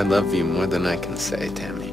I love you more than I can say, Tammy.